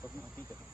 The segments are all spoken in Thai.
ตรงที่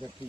ลองจะตี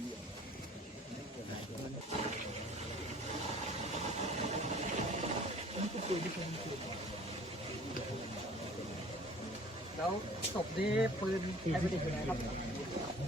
แล้วศพนี้ปืนใช้ไม่ได้อยู่ไหนครับ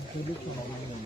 คือลึกลงมาหนึ่ง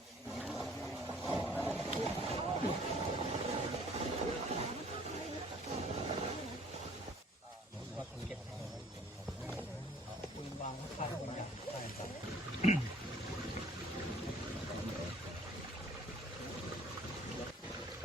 ปืนวางข้างคนอย่างใช่ครั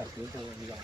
บ ตัดสินใจมีอย่าง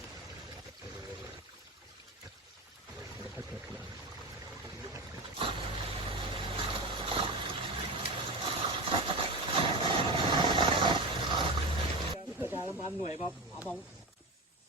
ถ้าเกิดเหตุประชาสัมพันธ์หน่วยแบบเอามอง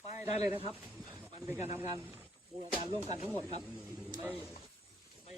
ป้ายได้เลยนะครับ มันเป็นการทำงานบูรณาการร่วมกันทั้งหมดครับ ไม่ไม่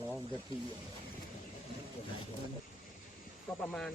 ลองจะตีก็ประมาณ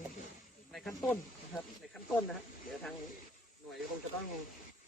ในขั้นต้นนะครับ ในขั้นต้นนะครับเดี๋ยวทางหน่วยคงจะต้อง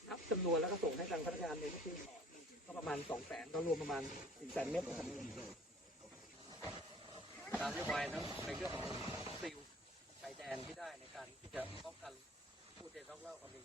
นับจำนวนแล้วก็ส่งให้ทางพนักงานในที่ก็ประมาณสองแสนก็รวมประมาณสี่แสนเมตรนะครับการนโยบายนะในเรื่องของซิลชายแดนที่ได้ในการที่จะป้องกันผู้เดนล็อกเล่าความดี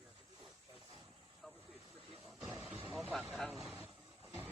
เข้าไปสู่พื้นที่ต่อไปเพราะฝากทาง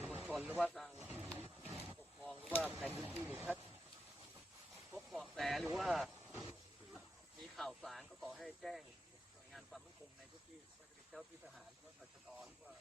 มวลชนหรือว่าทางปกครองหรือว่าในพื้นที่ถ้าพบเบาะแสหรือว่า ข่าวสารก็ขอให้แจ้งหน่วยงานความมั่นคงในทุกที่ว่าจะเป็นเจ้าที่ทหารหรือว่าตชดหรือว่า